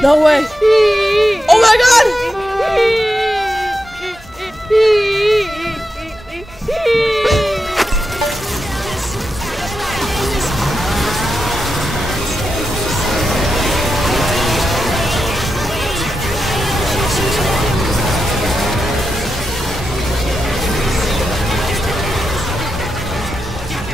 No way!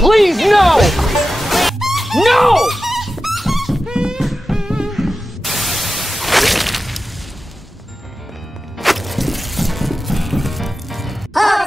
Please, no! No!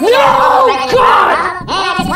No! God! And I just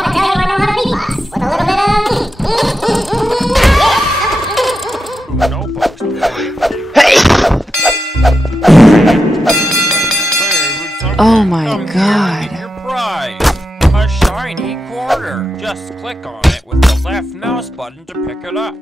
click on it with the left mouse button to pick it up.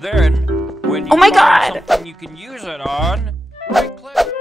Then, when oh you Oh my God. something you can use it on, right click.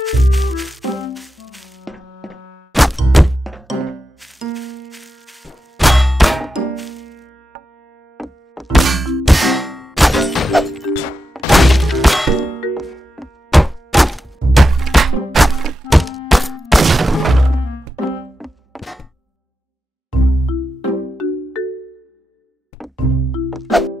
No!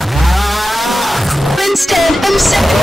Is. Instead, I'm second.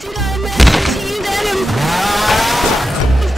Did I mention to you that a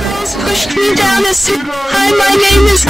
girls pushed me down a suit? Hi, my name is.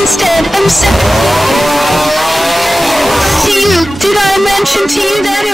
Instead, I'm second. To you. Did I mention to you that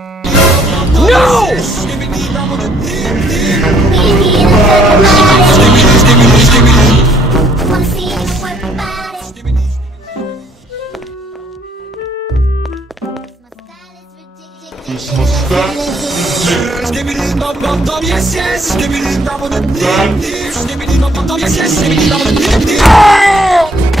yes skibidi dum dum dip dip, skibidi dum dum dum yes yes, skibidi dum dum dip dip.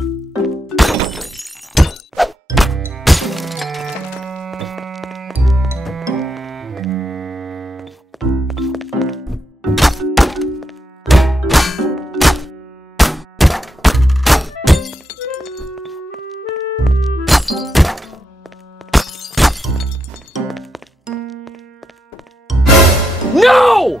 No!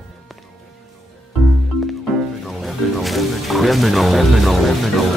criminal, criminal, criminal,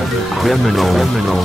criminal, criminal,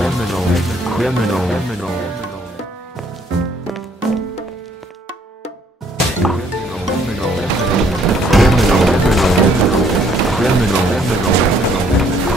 criminal, criminal.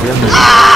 criminal. Ah!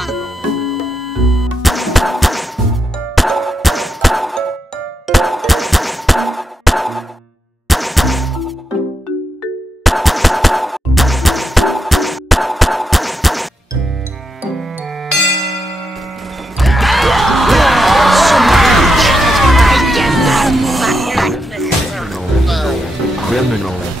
criminal.